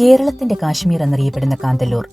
കേരളത്തിന്റെ കാശ്മീർ എന്നറിയപ്പെടുന്ന കാന്തല്ലൂർ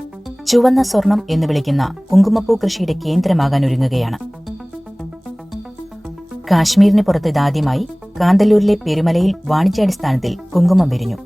ചുവന്ന സ്വർണം എന്ന് വിളിക്കുന്ന കുങ്കുമപ്പൂ കൃഷിയുടെ കേന്ദ്രമാകാൻ ഒരുങ്ങുകയാണ്. കാശ്മീരിന് പുറത്ത് ഇതാദ്യമായി കാന്തല്ലൂരിലെ പെരുമലയിൽ വാണിജ്യാടിസ്ഥാനത്തിൽ കുങ്കുമം വിരിഞ്ഞു.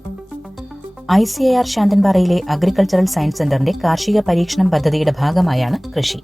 ഐ സി ഐ ആർ ശാന്തൻപാറയിലെ അഗ്രികൾച്ചറൽ സയൻസ് സെന്ററിന്റെ കാർഷിക പരീക്ഷണം പദ്ധതിയുടെ ഭാഗമായാണ് കൃഷി.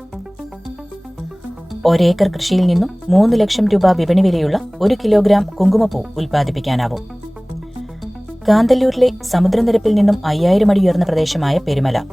ഒരേക്കർ കൃഷിയിൽ നിന്നും മൂന്ന് ലക്ഷം രൂപ വിപണി വിലയുള്ള ഒരു കിലോഗ്രാം കുങ്കുമപ്പൂ ഉൽപ്പാദിപ്പിക്കാനാവും. കാന്തല്ലൂരിലെ സമുദ്രനിരപ്പിൽ നിന്നും അയ്യായിരം അടി ഉയർന്ന പ്രദേശമായ പെരുമല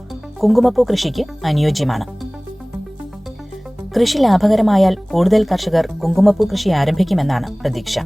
കുങ്കുമപ്പൂ കൃഷിക്ക് അനുയോജ്യമാണ്. കൃഷി ലാഭകരമായാൽ കൂടുതൽ കർഷകർ കുങ്കുമപ്പൂ കൃഷി ആരംഭിക്കുമെന്നാണ് പ്രതീക്ഷ.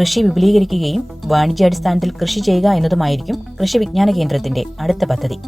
കൃഷി വിപുലീകരിക്കുകയും വാണിജ്യാടിസ്ഥാനത്തിൽ കൃഷി ചെയ്യുക എന്നതുമായിരിക്കും കൃഷി വിജ്ഞാന കേന്ദ്രത്തിന്റെ അടുത്ത പദ്ധതി.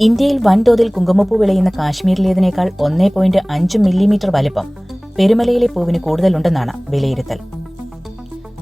ഇന്ത്യയിൽ വൻതോതിൽ കുങ്കുമപ്പൂ വിളയുന്ന കാശ്മീരിലേതിനേക്കാൾ ഒന്നേ പോയിന്റ് അഞ്ച് മില്ലിമീറ്റർ വലിപ്പം പെരുമലയിലെ പൂവിന് കൂടുതലുണ്ടെന്നാണ് വിലയിരുത്തൽ.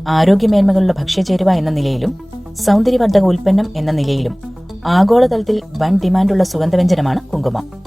ആരോഗ്യമേന്മകളുള്ള ഭക്ഷ്യചേരുവ എന്ന നിലയിലും സൗന്ദര്യവർദ്ധക ഉൽപ്പന്നം എന്ന നിലയിലും ആഗോളതലത്തിൽ വൻ ഡിമാൻഡുള്ള സുഗന്ധവ്യഞ്ജനമാണ് കുങ്കുമം.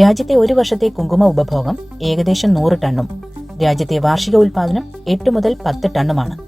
രാജ്യത്തെ ഒരു വർഷത്തെ കുങ്കുമ ഉപഭോഗം ഏകദേശം നൂറ് ടണ്ണും. രാജ്യത്തെ വാർഷിക ഉൽപാദനം എട്ട് മുതൽ പത്ത് ടണ്ണുമാണ്.